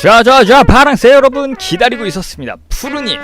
자자자 파랑새 여러분 기다리고 있었습니다. 푸르님.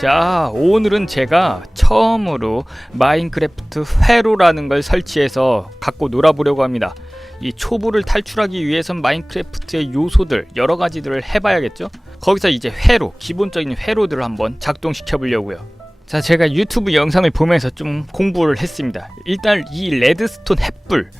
자 오늘은 제가 처음으로 마인크래프트 회로라는 걸 설치해서 갖고 놀아보려고 합니다. 이 초보를 탈출하기 위해선 마인크래프트의 요소들 여러 가지들을 해봐야겠죠? 거기서 이제 회로 기본적인 회로들을 한번 작동시켜 보려고요. 자 제가 유튜브 영상을 보면서 좀 공부를 했습니다. 일단 이 레드스톤 햇불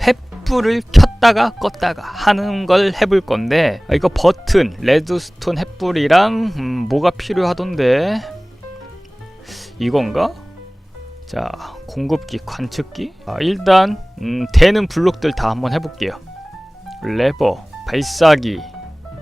햇불 을 켰다가 껐다가 하는 걸 해볼 건데 아, 이거 버튼 레드스톤 햇불이랑 음, 뭐가 필요하던데? 이건가? 자 공급기 관측기? 아, 일단 음, 되는 블록들 다 한번 해볼게요. 레버 발사기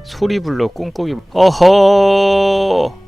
소리 블록 꼼꼼히 어허!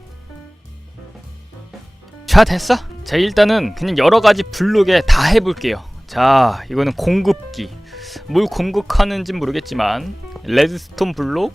자 됐어? 자 일단은 그냥 여러가지 블록에 다 해볼게요 자 이거는 공급기. 뭘 공급하는지 모르겠지만 레드스톤 블록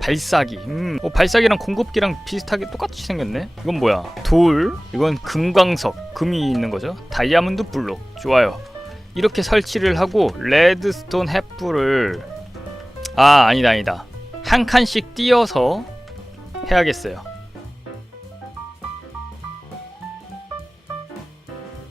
발사기. 음, 어, 발사기랑 공급기랑 비슷하게 똑같이 생겼네? 이건 뭐야? 돌. 이건 금광석. 금이 있는 거죠? 다이아몬드 블록 좋아요. 이렇게 설치를 하고 레드스톤 햇불을 아 아니다 아니다. 한 칸씩 띄어서 해야겠어요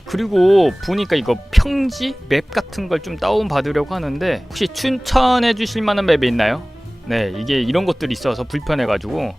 그리고 보니까 이거 평지 맵 같은 걸 좀 다운 받으려고 하는데 혹시 추천해 주실 만한 맵이 있나요? 네, 이게 이런 것들이 있어서 불편해 가지고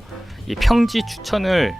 이 평지 추천을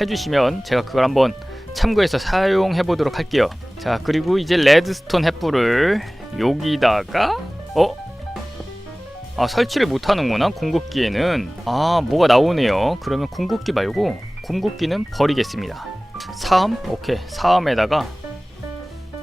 해 주시면 제가 그걸 한번 참고해서 사용해 보도록 할게요. 자, 그리고 이제 레드스톤 햇불을 여기다가 어? 아, 설치를 못 하는구나. 공급기에는. 아, 뭐가 나오네요. 그러면 공급기 말고 공급기는 버리겠습니다. 사암? 오케이. 사암에다가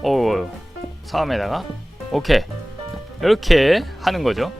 어 사암에다가? 오케이. 이렇게 하는 거죠.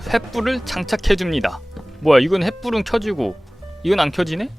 횃불을 장착해 줍니다. 뭐야 이건 횃불은 켜지고 이건 안 켜지네?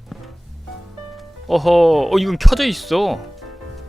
어허 어 이건 켜져 있어.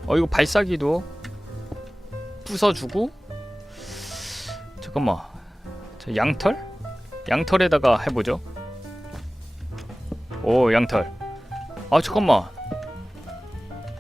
어 이거 발사기도 부숴주고. 잠깐만. 자, 양털? 양털에다가 해보죠. 오 양털. 아 잠깐만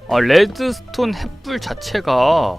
아 레드스톤 햇불 자체가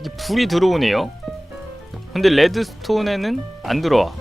이게 불이 들어오네요. 근데 레드스톤에는 안 들어와.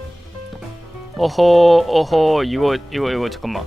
어허 어허 이거 이거 이거 잠깐만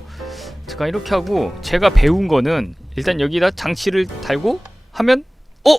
잠깐 이렇게 하고 제가 배운 거는 일단 여기다 장치를 달고 하면 어?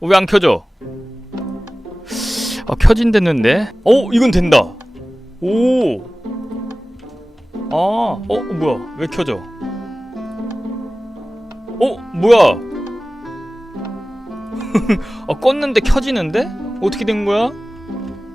왜 안 켜져? 아 켜진댔는데? 어 이건 된다. 오. 아, 어 뭐야? 왜 켜져? 어 뭐야? 어 껐는데 켜지는데? 어떻게 된 거야?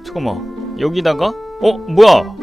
잠깐만 여기다가 어 뭐야?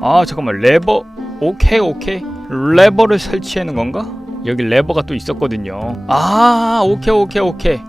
아 잠깐만 레버 오케이 오케이 레버를 설치하는 건가? 여기 레버가 또 있었거든요. 아 오케이 오케이 오케이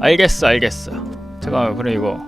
알겠어 알겠어. 잠깐만 그래 이거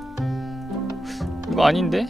이거 아닌데?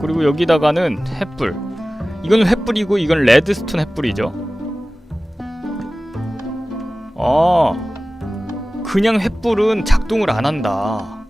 그리고 여기다가는 햇불 이건 햇불이고 이건 레드스톤 햇불이죠. 아 그냥 횃불은 작동을 안 한다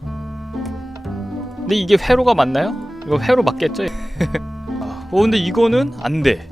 근데 이게 회로가 맞나요? 이거 회로 맞겠죠? 아, 어 근데 이거는 안 돼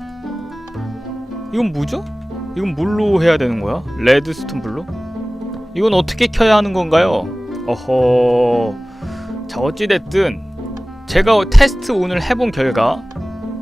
이건 뭐죠? 이건 뭘로 해야 되는 거야? 레드스톤 블로? 이건 어떻게 켜야 하는 건가요? 어허 자 어찌됐든 제가 테스트 오늘 해본 결과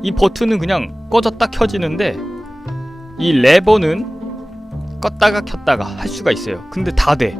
이 버튼은 그냥 꺼졌다 켜지는데 이 레버는 껐다가 켰다가 할 수가 있어요. 근데 다 돼.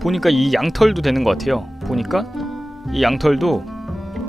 보니까 이 양털도 되는 것 같아요. 보니까 이 양털도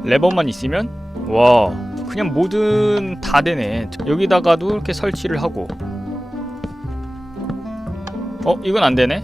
레버만 있으면 와 그냥 뭐든 다 되네. 여기다가도 이렇게 설치를 하고 어 이건 안 되네.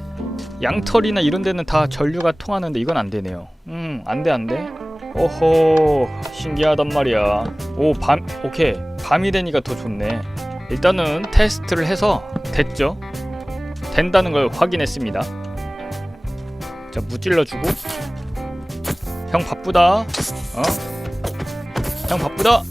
양털이나 이런 데는 다 전류가 통하는데 이건 안 되네요. 음, 안 돼, 안 돼. 오호, 신기하단 말이야. 오, 밤, 오케이. 밤이 되니까 더 좋네. 일단은 테스트를 해서 됐죠. 된다는 걸 확인했습니다. 자, 무찔러주고. 형 바쁘다. 어? 형 바쁘다.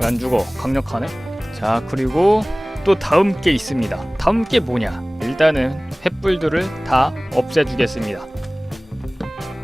왜 안 죽어? 강력하네. 자, 그리고 또 다음 게 있습니다. 다음 게 뭐냐? 일단은 횃불들을 다 없애주겠습니다.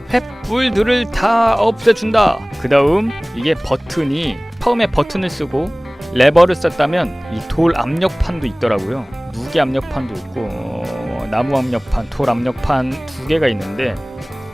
횃불들을 다 없애준다. 그 다음 이게 버튼이 처음에 버튼을 쓰고 레버를 썼다면 이 돌 압력판도 있더라고요. 무게 압력판도 있고 어, 나무 압력판, 돌 압력판 두 개가 있는데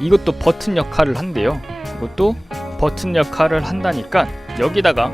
이것도 버튼 역할을 한대요. 이것도 버튼 역할을 한다니까 여기다가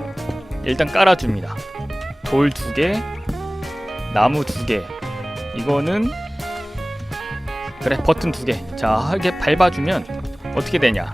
일단 깔아줍니다. 돌 두 개, 나무 두 개. 이거는 그래 버튼 두 개. 자 이렇게 밟아주면 어떻게 되냐?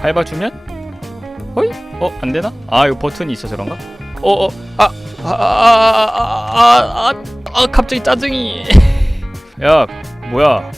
밟아주면 어이? 어 안 되나? 아 이거 버튼이 있어서 그런가? 어어 아아아 아 아 아 아 갑자기 짜증이 야 뭐야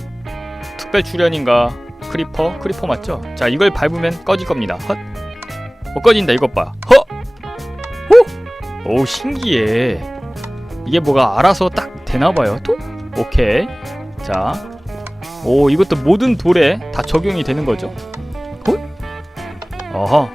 특별 출연인가 크리퍼 크리퍼 맞죠? 자 이걸 밟으면 꺼질 겁니다 헛 어, 꺼진다 이것 봐 허! 오! 오 신기해 이게 뭐가 알아서 딱 되나 봐요 또? 오케이 자 오 이것도 모든 돌에 다 적용이 되는 거죠 헛? 어허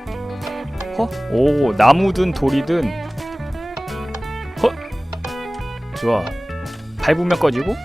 허? 오 나무든 돌이든 허? 좋아. 밟으면 꺼지고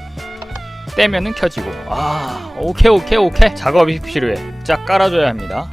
떼면은 켜지고. 아 오케이 오케이 오케이. 작업이 필요해. 자 깔아줘야 합니다.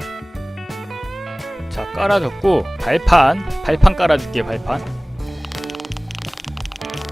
자 깔아줬고 발판 발판 깔아줄게 발판.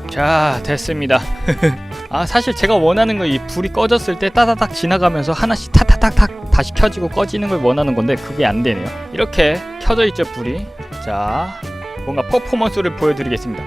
자 됐습니다. 아 사실 제가 원하는 건 이 불이 꺼졌을 때 따다닥 지나가면서 하나씩 타타닥닥 다시 켜지고 꺼지는 걸 원하는 건데 그게 안 되네요. 이렇게 켜져 있죠 불이. 자 뭔가 퍼포먼스를 보여드리겠습니다.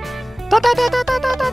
따다다다다다다다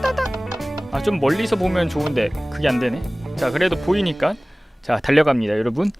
아 좀 멀리서 보면 좋은데 그게 안 되네. 자 그래도 보이니까. 자 달려갑니다 여러분.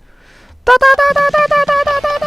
따다다다다다다다다